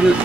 samen.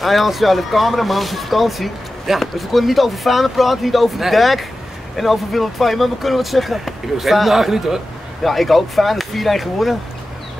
Hij ah, Hans, ja, de cameraman is op vakantie. Ja. Dus we konden niet over Vanen praten, niet over nee. de dijk en over Willem II, maar we kunnen wat zeggen. Ik wil zeggen nagenieten hoor. Ja, ik ook. Vanen is 4-1 gewonnen.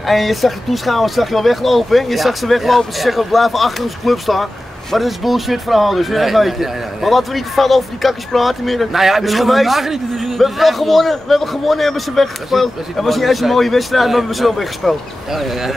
En je zag de toeschouwers zag je al weglopen. Je Ja, zag ze weglopen. ja, Ze zeggen we blijven achter onze club staan. Maar dat is bullshit verhaal, dus Nee, weet je. nee, nee, nee. Maar laten we niet te veel over die kakjes praten meer. Nou ja, ik Het ben is nog geweest. nagenieten. Dus We hebben wel gewonnen, we hebben gewonnen, hebben ze weggespeeld. niet- was niet Het was niet een eens een mooie wedstrijd, maar we hebben ze wel weggespeeld. Ja, ja, ja.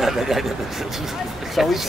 Zoiets.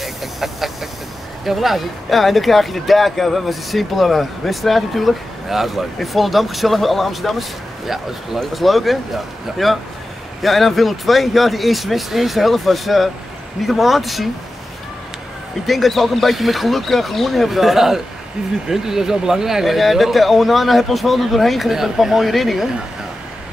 Ja, voilà. Ja, en dan krijg je de dijk. hè. Dat was een simpele wedstrijd natuurlijk. Ja, dat is leuk. In Volendam, gezellig met alle Amsterdammers. Ja, dat is leuk. Dat was leuk hè? Ja, ja. Ja. Ja, en dan Willem II. Ja, de eerste, de eerste helft was eh, niet om aan te zien. Ik denk dat we ook een beetje met geluk eh, gewonnen hebben daar. Ja, die drie punten, dat is wel belangrijk. En wel. dat, Onana heeft ons wel er doorheen gered Ja, met een paar mooie reddingen. Ja, ja.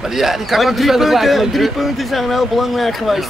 Maar die, ja, die kan Maar die drie punten, drie punten zijn heel belangrijk geweest.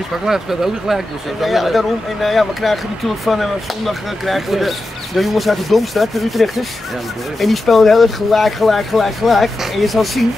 Die Spakelaar speelt ook gelijk. Dus is En, ja, daarom. En eh, ja, we krijgen natuurlijk van eh, zondag eh, krijgen we de, de jongens uit de Domstad, de Utrechters. Ja. En die spelen heel erg gelijk, gelijk, gelijk, gelijk. En je zal zien,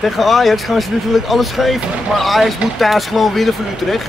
tegen Ajax gaan ze natuurlijk alles geven. Maar Ajax moet thuis gewoon winnen van Utrecht.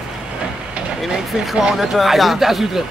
En ik vind gewoon dat we, Hij ja, zit thuis Utrecht.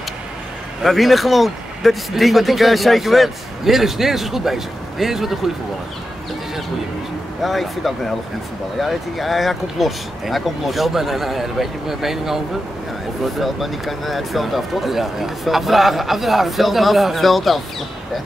we winnen gewoon. Dat is het ding wat ik eh, zeker weet. Neres, Neres is goed bezig. Neres wordt een goede voetballer. Dat is een goede bezig. Ja, ik vind het ook een hele goede voetballer. Ja, het- hij, hij komt los. Hij komt los. Veldman, nou, daar weet je mijn mening over. Ja, Of eh, Veldman die kan eh, het veld af, toch? Ja, ja. het Afdragen, af. afdragen, Veld veld af, veld af.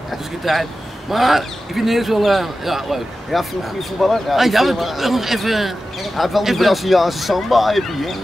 Het is geen tijd. Maar ik vind Neres wel uh, ja, leuk. Ja, veel goede voetballer. Ja, Ah, ja, maar eh, nog even. hij heeft wel even- Braziliaanse samba, heb je, hè?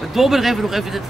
Met Dolberg even nog even dat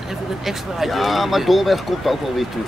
extra. Ja, maar Dolberg komt ook wel weer terug.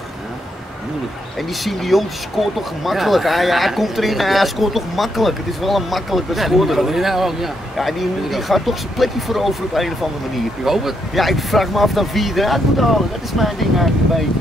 En die die scoort toch gemakkelijk. Ja. Hij, hij komt erin en hij scoort toch makkelijk. Het is wel een makkelijke Ja, die er nou ook, ja. Ja, die, die gaat toch zijn plekje veroveren op een of andere manier. Ik hoop het. Ja, ik vraag me af dan wie je eruit moet halen. Dat is mijn ding eigenlijk een beetje.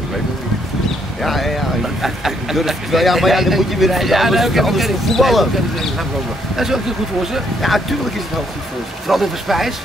Ik weet het niet. Ja, ja, durf het wel. Ja, maar ja, dan moet je weer Ja, anders, oké, anders voor voetballen. dat is ook heel goed voor ze. Ja, natuurlijk is het heel goed voor ze. Vooral even spijs.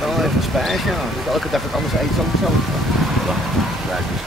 Wel even spijs, ja. Dus elke dag het anders eten zo.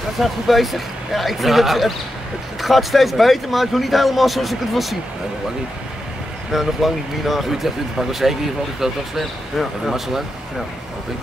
Dat zijn goed bezig. Ja, ik vind Ja. Het, het, het, het gaat steeds beter, maar het is nog niet helemaal zoals ik het wil zien. Nee, nog lang niet. Nou, nog lang niet meer nagaan. Utrecht Utrecht we zeker in ieder geval, die speelt toch slecht. Ja, Even ja. masselen, Ja. hoop ik.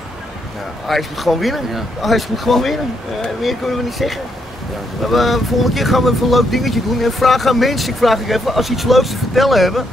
Ja, Ajax moet gewoon winnen. Ja. Ajax moet gewoon winnen. Eh, meer kunnen we niet zeggen. Ja, We hebben- volgende keer gaan we even een leuk dingetje doen. En vraag aan mensen, ik vraag ik even, als ze iets leuks te vertellen hebben.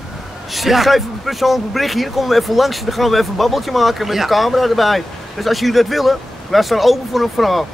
Zeg, Ja. Geef een persoonlijk bericht hier, dan komen we even langs en dan gaan we even een babbeltje maken met Ja. de camera erbij. Dus als jullie dat willen, wij staan open voor een verhaal.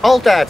Altijd.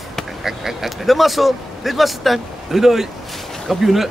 De mazzel, dit was het dan. Doei doei. Kampioenen.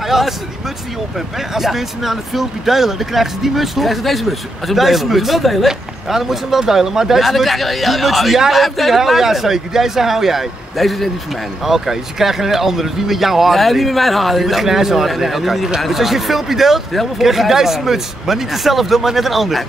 Ah ja, als die muts die je op hebt, hè? als Ja. mensen nou het filmpje delen, dan krijgen ze die muts toch? Krijgen ze deze muts? Als hem Deze delen, muts. wel delen. hè? Ja, dan moeten ze hem wel delen, maar deze Ja, dan muts, ja, die muts die ik jij hebt, die hou jij zeker. Deze hou jij. Deze is niet voor mij. Ah, Oké, dus je krijgt een andere, dus niet met jouw haar. Nee, niet met mijn. Niet met grijze grijze Dus als je een filmpje deelt, krijg je deze muts. Maar niet dezelfde, maar net een ander.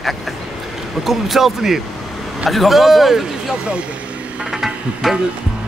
Dan komt het hetzelfde neer. Als je het dan is hij al groter.